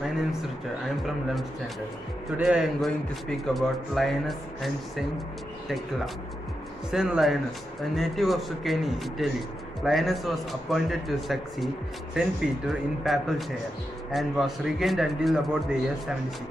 My name is Richard. I am from 11th standard. Today I am going to speak about Linus and Saint Thecla. Saint Linus, a native of Tuscany, Italy, Linus was appointed to succeed Saint Peter in papal chair and was regained until about the year 76.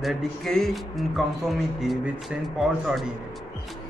The decay in conformity with Saint Paul's ordinance.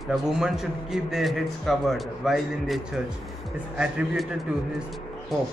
The women should keep their heads covered while in their church is attributed to his hope.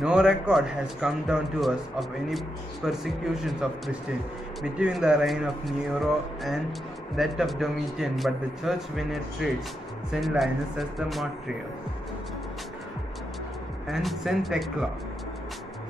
No record has come down to us of any persecutions of Christians between the reign of Nero and that of Domitian, but the church venerates Saint Linus as the martyr. And Saint Thecla.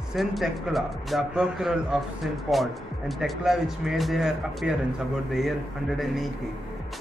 Saint Thecla, the apocryphal of Saint Paul, and Thecla, which made their appearance about the year 180,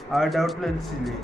are doubtlessly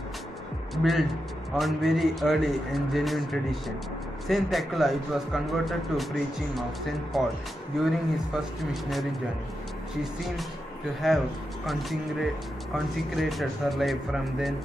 built on very early and genuine tradition. Saint Thecla it was converted to preaching of Saint Paul during his first missionary journey. She seems to have consecrated her life from then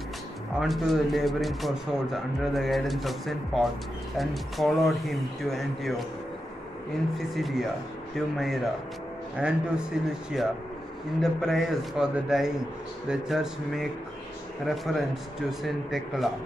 on to laboring for souls under the guidance of Saint Paul and followed him to Antioch, in Pisidia, to Myra, and to Cilicia. In the prayers for the dying, the church make reference to Saint Thecla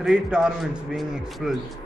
three torments being expelled,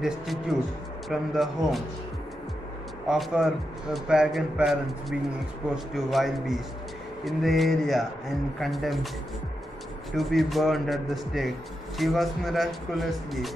destitute from the home. Of her pagan parents being exposed to wild beasts in the area and condemned to be burned at the stake. She was miraculously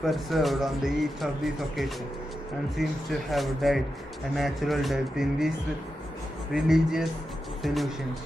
preserved on the each of these occasions and seems to have died a natural death in these religious solutions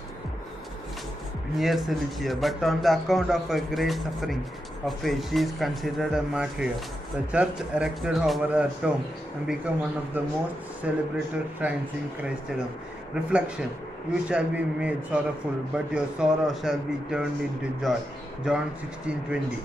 near Cilicia, but on the account of her great suffering of faith, she is considered a martyr. The church erected over her tomb and became one of the most celebrated shrines in Christendom. Reflection You shall be made sorrowful, but your sorrow shall be turned into joy. John 16 20.